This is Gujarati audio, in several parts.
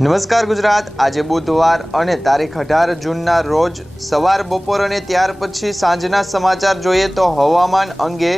નમસ્કાર ગુજરાત. આજે બુધવાર અને તારીખ અઢાર જૂનના રોજ સવાર બપોર અને ત્યાર પછી સાંજના સમાચાર જોઈએ તો હવામાન અંગે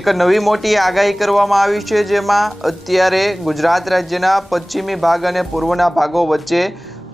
એક નવી મોટી આગાહી કરવામાં આવી છે, જેમાં અત્યારે ગુજરાત રાજ્યના પશ્ચિમી ભાગ અને પૂર્વના ભાગો વચ્ચે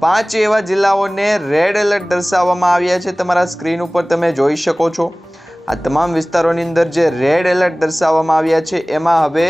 પાંચ એવા જિલ્લાઓને રેડ એલર્ટ દર્શાવવામાં આવ્યા છે. તમારા સ્ક્રીન ઉપર તમે જોઈ શકો છો. આ તમામ વિસ્તારોની અંદર જે રેડ એલર્ટ દર્શાવવામાં આવ્યા છે, એમાં હવે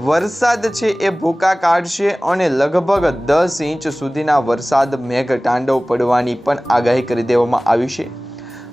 વરસાદ છે એ ભૂકા કાઢશે અને લગભગ દસ ઇંચ સુધીના વરસાદ મેઘ તાંડવ પડવાની પણ આગાહી કરી દેવામાં આવી છે.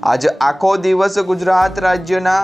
આજે આખો દિવસ ગુજરાત રાજ્યના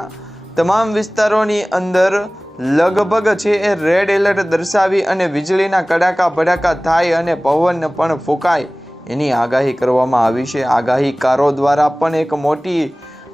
તમામ વિસ્તારોની અંદર લગભગ છે એ રેડ એલર્ટ દર્શાવી અને વીજળીના કડાકા ભડાકા થાય અને પવન પણ ફૂંકાય એની આગાહી કરવામાં આવી છે. આગાહીકારો દ્વારા પણ એક મોટી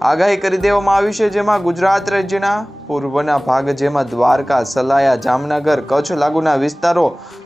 આગાહી કરી દેવામાં આવી છે, જેમાં ગુજરાત રાજ્યના પૂર્વના ભાગ, જેમાં દ્વારકા, સલાયા, જામનગર, કચ્છ લાગુના વિસ્તારો.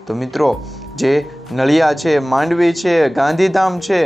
તો મિત્રો, જે નળિયા છે, માંડવી છે, ગાંધીધામ છે,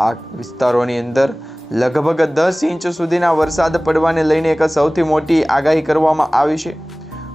આ વિસ્તારોની અંદર લગભગ દસ ઇંચ સુધીના વરસાદ પડવાને લઈને એક સૌથી મોટી આગાહી કરવામાં આવી છે.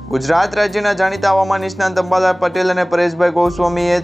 ગુજરાત રાજ્યના જાણીતા હવામાન નિષ્ણાંત અંબાલાલ પટેલ અને પરેશભાઈ ગોસ્વામીએ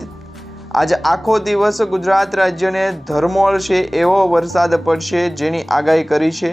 આજે આખો દિવસ ગુજરાત રાજ્યને ધર્મોળ છે એવો વરસાદ પડશે જેની આગાહી કરી છે.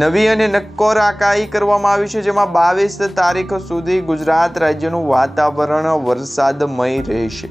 નવી અને નક્કોર આગાહી કરવામાં આવી છે, જેમાં બાવીસ તારીખ સુધી ગુજરાત રાજ્યનું વાતાવરણ વરસાદમય રહેશે.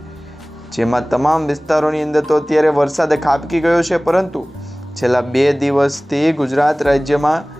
જેમાં તમામ વિસ્તારોની અંદર તો અત્યારે વરસાદ ખાબકી ગયો છે, પરંતુ છેલ્લા બે દિવસથી ગુજરાત રાજ્યમાં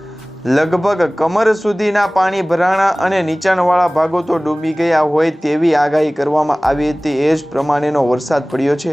લગભગ કમર સુધીના પાણી ભરાણા અને નીચાણવાળા ભાગો તો ડૂબી ગયા હોય તેવી આગાહી કરવામાં આવી હતી. એ જ પ્રમાણેનો વરસાદ પડ્યો છે.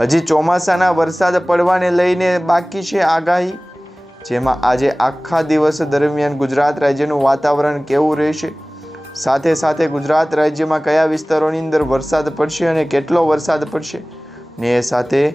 હજી ચોમાસાના વરસાદ પડવાને લઈને બાકી છે આગાહી, જેમાં આજે આખા દિવસ દરમિયાન ગુજરાત રાજ્યનું વાતાવરણ કેવું રહેશે? સાથે સાથે ગુજરાત રાજ્યમાં કયા વિસ્તારોની અંદર વરસાદ પડશે અને કેટલો વરસાદ પડશે? ને એ સાથે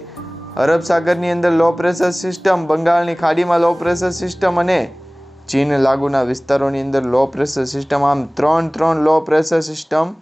અરબ સાગરની અંદર લો પ્રેશર સિસ્ટમ બંગાળની ખાડીમાં લો પ્રેશર સિસ્ટમ અને ચીન લાગુના વિસ્તારોની અંદર લો પ્રેશર સિસ્ટમ આમ ત્રણ ત્રણ લો પ્રેશર સિસ્ટમ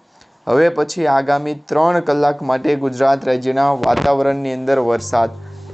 હવે પછી આગામી ત્રણ કલાક માટે ગુજરાત રાજ્યના વાતાવરણની અંદર વરસાદ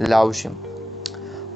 લાવશે.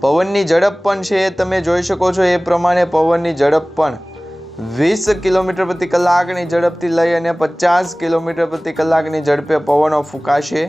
પવનની ઝડપ પણ છે, એ તમે જોઈ શકો છો, એ પ્રમાણે પવનની ઝડપ પણ. વીસ કિલોમીટર પ્રતિ કલાકની ઝડપથી લઈ અને પચાસ કિલોમીટર પ્રતિ કલાકની ઝડપે પવનો ફૂંકાશે.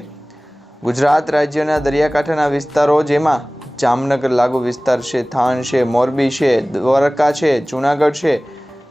ગુજરાત રાજ્યના દરિયાકાંઠાના વિસ્તારો, જેમાં જામનગર લાગુ વિસ્તાર છે થાન છે, મોરબી છે, દ્વારકા છે, જુનાગઢ છે.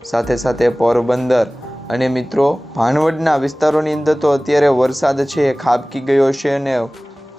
સાથે સાથે પોરબંદર. અને મિત્રો, ભાણવડના વિસ્તારોની અંદર તો અત્યારે વરસાદ છે એ ખાબકી ગયો છે અને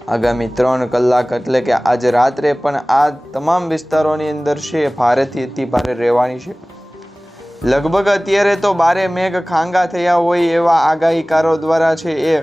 આગામી ત્રણ કલાક એટલે કે આજે રાત્રે પણ આ તમામ વિસ્તારોની અંદર છે, ભારેથી અતિ ભારે રહેવાની છે. લગભગ અત્યારે તો બારે મેઘ ખાંગા થયા હોય એવા આગાહીકારો દ્વારા છે એ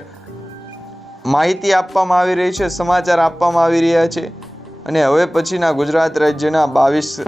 માહિતી આપવામાં આવી રહી છે, સમાચાર આપવામાં આવી રહ્યા છે. અને હવે પછીના ગુજરાત રાજ્યના બાવીસ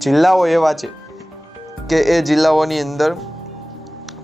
જિલ્લાઓ એવા છે કે એ જિલ્લાઓની અંદર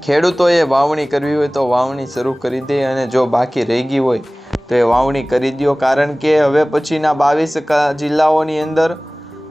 ખેડૂતોએ વાવણી કરવી હોય તો વાવણી શરૂ કરી દે અને જો બાકી રહી ગઈ હોય તો એ વાવણી કરી દો કારણ કે હવે પછીના બાવીસ જિલ્લાઓની અંદર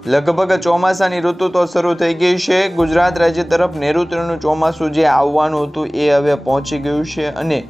લગભગ ચોમાસાની ઋતુ તો શરૂ થઈ ગઈ છે. ગુજરાત રાજ્ય તરફ નેઋત્યનું ચોમાસું જે આવવાનું હતું એ હવે પહોંચી ગયું છે અને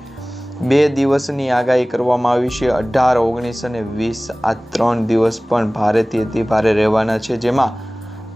બે દિવસની આગાહી કરવામાં આવી છે. અઢાર, ઓગણીસ અને વીસ આ ત્રણ દિવસ પણ ભારેથી અતિ ભારે રહેવાના છે, જેમાં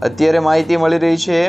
અત્યારે માહિતી મળી રહી છે,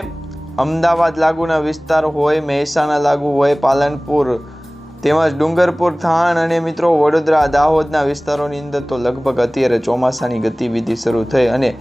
અમદાવાદ લાગુના વિસ્તાર હોય, મહેસાણા લાગુ હોય, પાલનપુર તેમજ ડુંગરપુર, થાણ અને મિત્રો વડોદરા, દાહોદના વિસ્તારોની અંદર તો લગભગ અત્યારે ચોમાસાની ગતિવિધિ શરૂ થઈ અને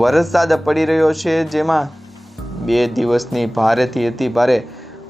વરસાદ પડી રહ્યો છે, જેમાં બે દિવસની ભારેથી અતિ ભારે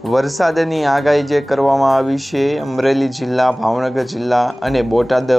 વરસાદની આગાહી જે કરવામાં આવી છે, અમરેલી જિલ્લા, ભાવનગર જિલ્લા અને બોટાદ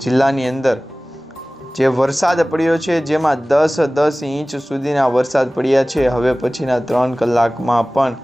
જિલ્લાની અંદર જે વરસાદ પડ્યો છે, જેમાં દસ દસ ઇંચ સુધીના વરસાદ પડ્યા છે, હવે પછીના ત્રણ કલાકમાં પણ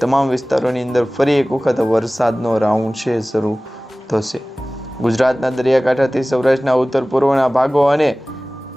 તમામ વિસ્તારોની અંદર ફરી એક વખત વરસાદનો રાઉન્ડ છે, શરૂ થશે. ગુજરાતના દરિયાકાંઠાથી સૌરાષ્ટ્રના ઉત્તર પૂર્વના ભાગો અને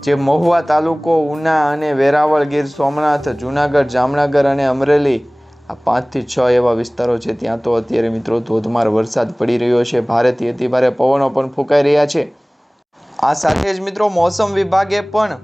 જે મહુવા તાલુકો, ઉના અને વેરાવળ ગીર સોમનાથ, જુનાગઢ, જામનગર અને અમરેલી આ પાંચથી છ એવા વિસ્તારો છે, ત્યાં તો અત્યારે મિત્રો ધોધમાર વરસાદ પડી રહ્યો છે, ભારેથી અતિભારે પવનો પણ ફૂંકાઈ રહ્યા છે. આ સાથે જ મિત્રો મોસમ વિભાગે પણ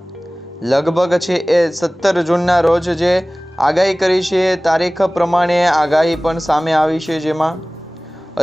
લગભગ છે એ સત્તર જૂનના રોજ જે આગાહી કરી છે, તારીખ પ્રમાણે આગાહી પણ સામે આવી છે જેમાં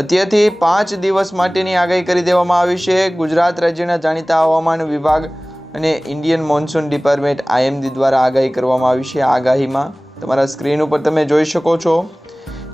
અત્યારથી પાંચ દિવસ માટેની આગાહી કરી દેવામાં આવી છે. ગુજરાત રાજ્યના જાણીતા હવામાન વિભાગ અને ઇન્ડિયન મોન્સૂન ડિપાર્ટમેન્ટ આઈએમડી દ્વારા આગાહી કરવામાં આવી છે. આગાહીમાં તમારા સ્ક્રીન ઉપર તમે જોઈ શકો છો.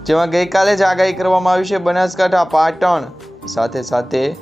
જેમાં ગઈકાલે જ આગાહી કરવામાં આવી છે બનાસકાંઠા, પાટણ, સાથે સાથે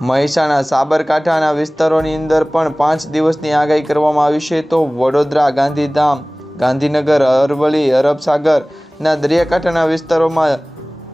મહેસાણા, સાબરકાંઠાના વિસ્તારોની અંદર પણ પાંચ દિવસની આગાહી કરવામાં આવી છે. તો વડોદરા, ગાંધીધામ, ગાંધીનગર અરવલી અરબસાગરના દરિયાકાંઠાના વિસ્તારોમાં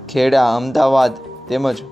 ખેડા, અમદાવાદ તેમજ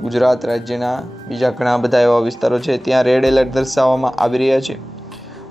ગુજરાત રાજ્યના બીજા ઘણા બધા એવા વિસ્તારો છે. ત્યાં રેડ એલર્ટ દર્શાવવામાં આવી રહ્યા છે.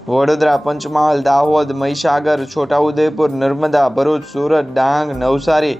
વડોદરા, પંચમહાલ, દાહોદ, મહીસાગર, છોટાઉદેપુર, નર્મદા, ભરૂચ, સુરત, ડાંગ, નવસારી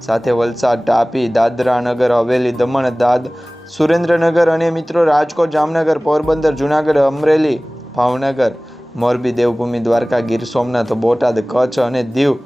સાથે વલસાડ, તાપી, દાદરા નગર, હવેલી, દમણ, દાદ, સુરેન્દ્રનગર અને મિત્રો રાજકોટ, જામનગર, પોરબંદર, જુનાગઢ, અમરેલી, ભાવનગર, મોરબી, દેવભૂમિ, દ્વારકા, ગીર, સોમનાથ, બોટાદ, કચ્છ અને દીવ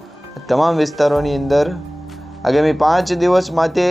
તમામ વિસ્તારોની અંદર આગામી પાંચ દિવસ માટે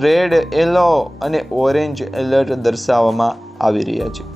રેડ, યલો અને ઓરેન્જ એલર્ટ દર્શાવવામાં આવી રહ્યા છે.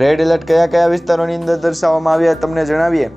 રેડ એલર્ટ કયા કયા વિસ્તારોની અંદર દર્શાવવામાં આવ્યા તમને જણાવીએ.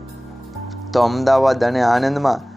તો અમદાવાદ અને આણંદમાં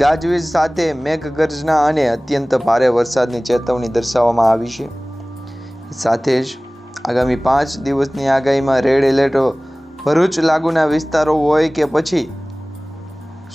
ગાજવીજ સાથે મેઘગર્જના અને અત્યંત ભારે વરસાદની ચેતવણી દર્શાવવામાં આવી છે. સાથે જ આગામી પાંચ દિવસની આગાહીમાં રેડ એલર્ટ ભરૂચ લાગુના વિસ્તારો હોય કે પછી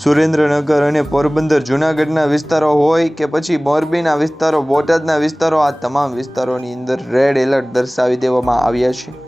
સુરેન્દ્રનગર અને પોરબંદર જૂનાગઢના વિસ્તારો હોય કે પછી મોરબીના વિસ્તારો, બોટાદના વિસ્તારો, આ તમામ વિસ્તારોની અંદર રેડ એલર્ટ દર્શાવી દેવામાં આવ્યા છે.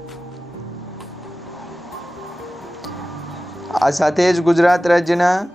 આ સાથે જ ગુજરાત રાજ્યના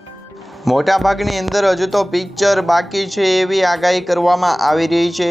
મોટાભાગની અંદર હજુ તો પિક્ચર બાકી છે એવી આગાહી કરવામાં આવી રહી છે.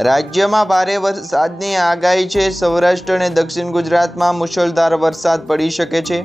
રાજ્યમાં ભારે વરસાદની આગાહી છે. સૌરાષ્ટ્ર અને દક્ષિણ ગુજરાતમાં મુશળધાર વરસાદ પડી શકે છે.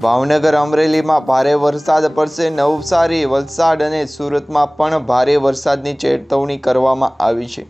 ભાવનગર, અમરેલીમાં ભારે વરસાદ પડશે. નવસારી, વલસાડ અને સુરતમાં પણ ભારે વરસાદની ચેતવણી કરવામાં આવી છે.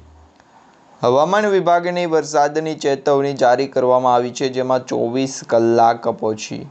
હવામાન વિભાગની વરસાદની ચેતવણી જારી કરવામાં આવી છે, જેમાં ચોવીસ કલાક પછી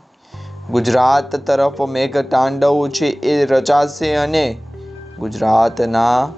ગુજરાત તરફ મેઘ તાંડવ છે એ રચાશે અને ગુજરાતના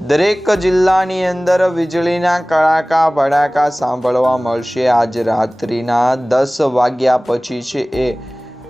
દરેક જિલ્લાની અંદર વીજળીના કડાકા ભડાકા સાંભળવા મળશે. આજ રાત્રિના દસ વાગ્યા પછી છે એ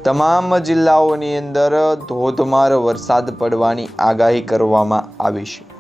તમામ જિલ્લાઓની અંદર ધોધમાર વરસાદ પડવાની આગાહી કરવામાં આવી છે.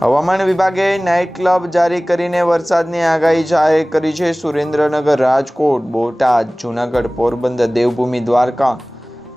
હવામાન વિભાગે નાઇટ ક્લબ જારી કરીને વરસાદની આગાહી જાહેર કરી છે. સુરેન્દ્રનગર, રાજકોટ, બોટાદ, જૂનાગઢ, પોરબંદર, દેવભૂમિ, દ્વારકા,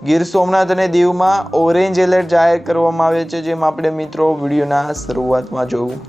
ગીર સોમનાથ અને દીવમાં ઓરેન્જ એલર્ટ જાહેર કરવામાં આવે છે, જેમ આપણે મિત્રો વિડીયોના શરૂઆતમાં જોયું.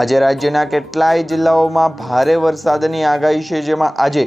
આજે રાજ્યના કેટલાય જિલ્લાઓમાં ભારે વરસાદની આગાહી છે, જેમાં આજે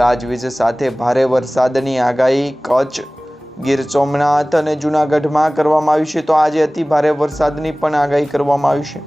ગાજવીજ સાથે ભારે વરસાદની આગાહી કચ્છ ગીર સોમનાથ અને જૂનાગઢમાં કરવામાં આવ્યું છે, તો આજે અતિ ભારે વરસાદની પણ આગાહી કરવામાં આવી છે.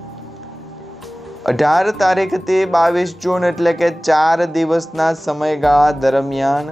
અઢાર તારીખ તે બાવીસ જૂન એટલે કે ચાર દિવસના સમયગાળા દરમિયાન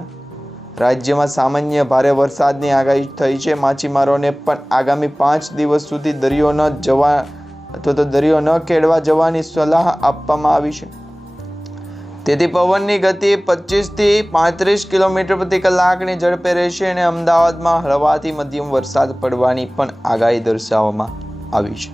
રાજ્યમાં સામાન્ય ભારે વરસાદની આગાહી થઈ છે. માછીમારોને પણ આગામી પાંચ દિવસ સુધી દરિયો ન જવા અથવા તો દરિયો ન ખેડવા જવાની સલાહ આપવામાં આવી છે. તેથી પવનની ગતિ પચીસથી પાંત્રીસ કિલોમીટર પ્રતિ કલાકની ઝડપે રહેશે અને અમદાવાદમાં હળવાથી મધ્યમ વરસાદ પડવાની પણ આગાહી દર્શાવવામાં આવી છે.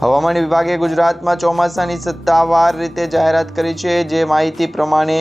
હવામાન વિભાગે ગુજરાતમાં ચોમાસાની સત્તાવાર રીતે જાહેરાત કરી છે. જે માહિતી પ્રમાણે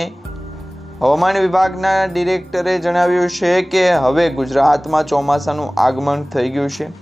હવામાન વિભાગના ડિરેક્ટરે જણાવ્યું છે કે હવે ગુજરાતમાં ચોમાસાનું આગમન થઈ ગયું છે.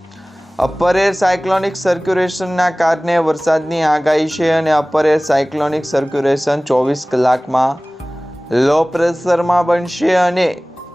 અપર એર સાયક્લોનિક સર્ક્યુલેશનના કારણે વરસાદની આગાહી છે અને અપર એર સાયક્લોનિક સર્ક્યુલેશન ચોવીસ કલાકમાં લો પ્રેશરમાં બનશે અને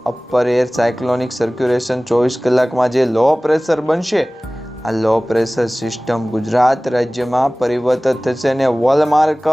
અપર એર સાયક્લોનિક સર્ક્યુલેશન ચોવીસ કલાકમાં જે લો પ્રેશર બનશે, આ લો પ્રેશર સિસ્ટમ ગુજરાત રાજ્યમાં પરિવર્તિત થશે અને વોલમાર્ક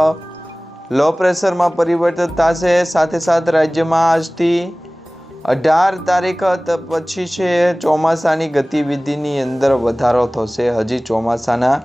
લો પ્રેશરમાં પરિવર્તિત થશે. સાથે સાથે રાજ્યમાં આજથી અઢાર તારીખ પછી છે ચોમાસાની ગતિવિધિની અંદર વધારો થશે. હજી ચોમાસાના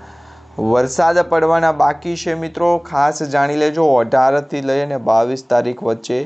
વરસાદ પડવાના બાકી છે મિત્રો. ખાસ જાણી લેજો, અઢારથી લઈને બાવીસ તારીખ વચ્ચે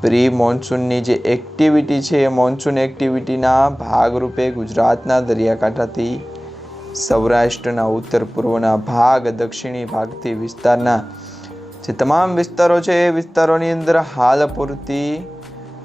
પ્રી મોન્સૂનની જે એક્ટિવિટી છે, એ મોન્સૂન એક્ટિવિટીના ભાગરૂપે ગુજરાતના દરિયાકાંઠાથી સૌરાષ્ટ્રના ઉત્તર પૂર્વના ભાગ, દક્ષિણી ભાગથી વિસ્તારના જે તમામ વિસ્તારો છે, એ વિસ્તારોની અંદર હાલ પૂરતી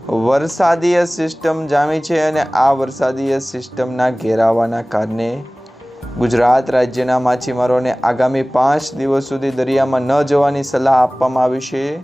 વરસાદીય સિસ્ટમ જામી છે અને આ વરસાદીય સિસ્ટમના ઘેરાવાના કારણે ગુજરાત રાજ્યના માછીમારોને આગામી પાંચ દિવસ સુધી દરિયામાં ન જવાની સલાહ આપવામાં આવી છે.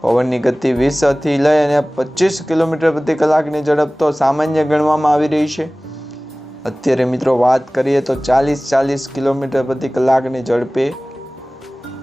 પવનની ગતિ વીસથી લઈ અને પચીસ કિલોમીટર પ્રતિ કલાકની ઝડપ તો સામાન્ય ગણવામાં આવી રહી છે. અત્યારે મિત્રો વાત કરીએ તો ચાલીસ ચાલીસ કિલોમીટર પ્રતિ કલાકની ઝડપે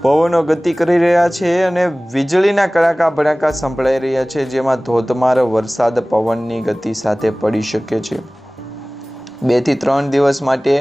પવનો ગતિ કરી રહ્યા છે અને વીજળીના કડાકા ભડાકા સંભળાઈ રહ્યા છે, જેમાં ધોધમાર વરસાદ પવનની ગતિ સાથે પડી શકે છે. બેથી ત્રણ દિવસ માટે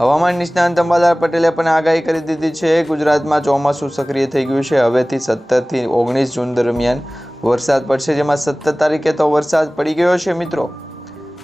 હવામાન નિષ્ણાંત અંબાલાલ પટેલે પણ આગાહી કરી દીધી છે, ગુજરાતમાં ચોમાસું સક્રિય થઈ ગયું છે. હવેથી સત્તરથી ઓગણીસ જૂન દરમિયાન વરસાદ પડશે, જેમાં સત્તર તારીખે તો વરસાદ પડી ગયો છે મિત્રો.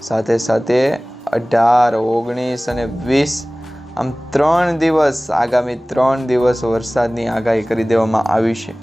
સાથે સાથે અઢાર, ઓગણીસ અને વીસ આમ ત્રણ દિવસ, આગામી ત્રણ દિવસ વરસાદની આગાહી કરી દેવામાં આવી છે.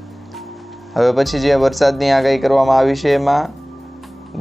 હવે પછી જે વરસાદની આગાહી કરવામાં આવી છે એમાં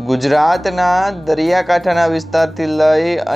ગુજરાતના દરિયાકાંઠાના વિસ્તારથી લઈ